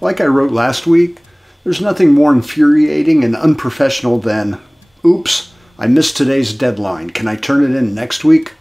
Like I wrote last week, there's nothing more infuriating and unprofessional than, oops, I missed today's deadline. Can I turn it in next week?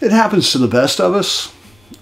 It happens to the best of us.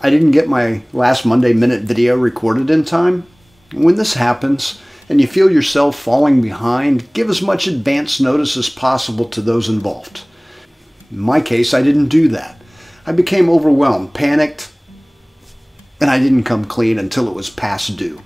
I didn't get my last Monday Minute video recorded in time. When this happens and you feel yourself falling behind, give as much advance notice as possible to those involved. In my case, I didn't do that. I became overwhelmed, panicked, and I didn't come clean until it was past due.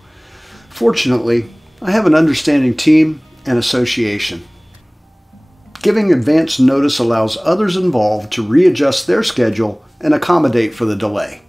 Fortunately, I have an understanding team and association. Giving advance notice allows others involved to readjust their schedule and accommodate for the delay.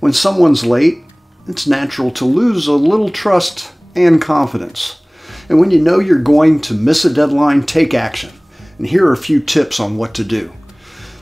When someone's late, it's natural to lose a little trust and confidence. And when you know you're going to miss a deadline, take action. And here are a few tips on what to do.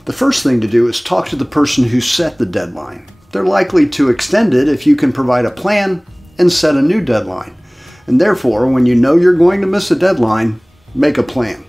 The first thing to do is talk to the person who set the deadline. They're likely to extend it if you can provide a plan and set a new deadline. And therefore, when you know you're going to miss a deadline, make a plan.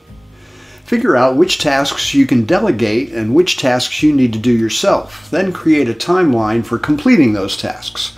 Figure out which tasks you can delegate and which tasks you need to do yourself. Then create a timeline for completing those tasks.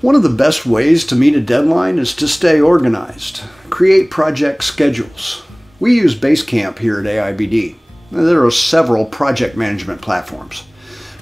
One of the best ways to meet a deadline is to stay organized. Create project schedules. We use Basecamp here at AIBD. There are several project management platforms.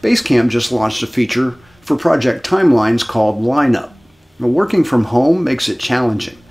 Basecamp just launched a feature for project timelines called Lineup. Now, working from home makes it challenging.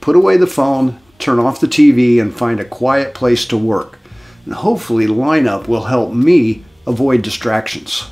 Put away the phone, turn off the TV, and find a quiet place to work. And hopefully, Lineup will help me avoid distractions.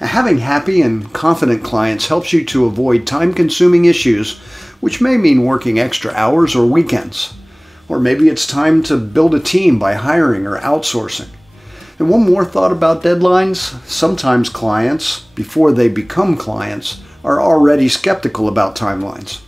Having happy and confident clients helps you to avoid time consuming issues, which may mean working extra hours or weekends. Or maybe it's time to build a team by hiring or outsourcing. And one more thought about deadlines sometimes clients, before they become clients, are already skeptical about timelines.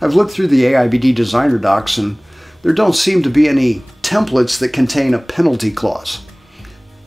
I've looked through the AIBD designer docs and there don't seem to be any templates that contain a penalty clause.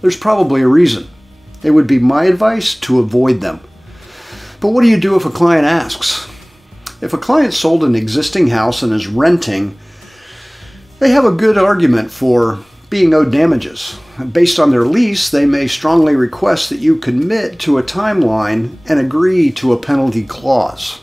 There's probably a reason. It would be my advice to avoid them. But what do you do if a client asks? If a client sold an existing house and is renting, they have a good argument for being owed damages. Based on their lease, they may strongly request that you commit to a timeline and agree to a penalty clause.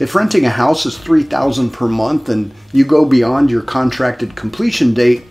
If renting a house is 3,000 per month and you go beyond your contracted completion date,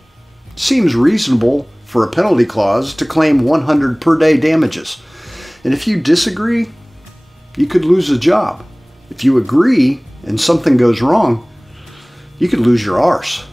seems reasonable for a penalty clause to claim 100 per day damages. And if you disagree, you could lose a job. If you agree and something goes wrong, you could lose your arse.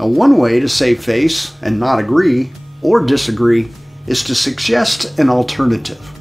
Now, one way to save face and not agree or disagree is to suggest an alternative,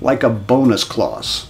like a bonus clause.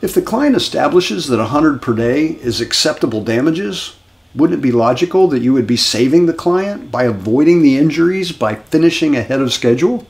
If the client establishes that 100 per day is acceptable damages, wouldn't it be logical that you would be saving the client by avoiding the injuries by finishing ahead of schedule?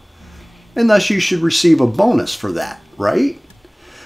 And thus you should receive a bonus for that, right?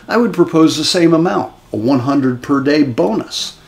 I would propose the same amount, a 100 per day bonus.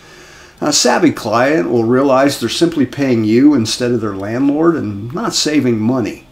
A savvy client will realize they're simply paying you instead of their landlord and not saving money.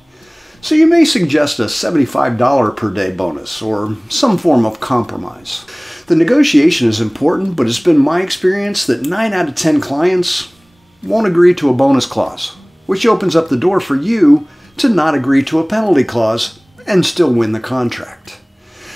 So you may suggest a $75 per day bonus or some form of compromise. The negotiation is important, but it's been my experience that 9 out of 10 clients won't agree to a bonus clause, which opens up the door for you to not agree to a penalty clause and still win the contract.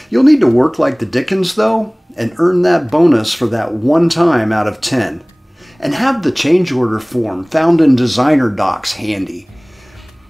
You'll need to work like the Dickens, though, and earn that bonus for that one time out of 10. And have the change order form found in designer docs handy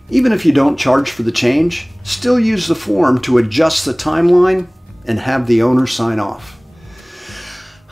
even if you don't charge for the change, still use the form to adjust the timeline and have the owner sign off.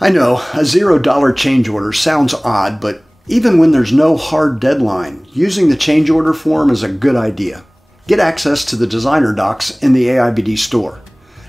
I know a zero dollar change order sounds odd, but even when there's no hard deadline, using the change order form is a good idea. Get access to the designer docs in the AIBD store.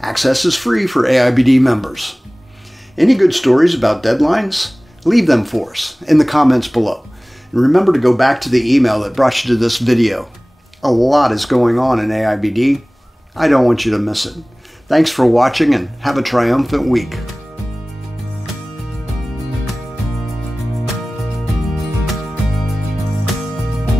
Access is free for AIBD members. Any good stories about deadlines? Leave them for us in the comments below. And remember to go back to the email that brought you to this video a lot is going on in AIBD. I don't want you to miss it. Thanks for watching and have a triumphant week.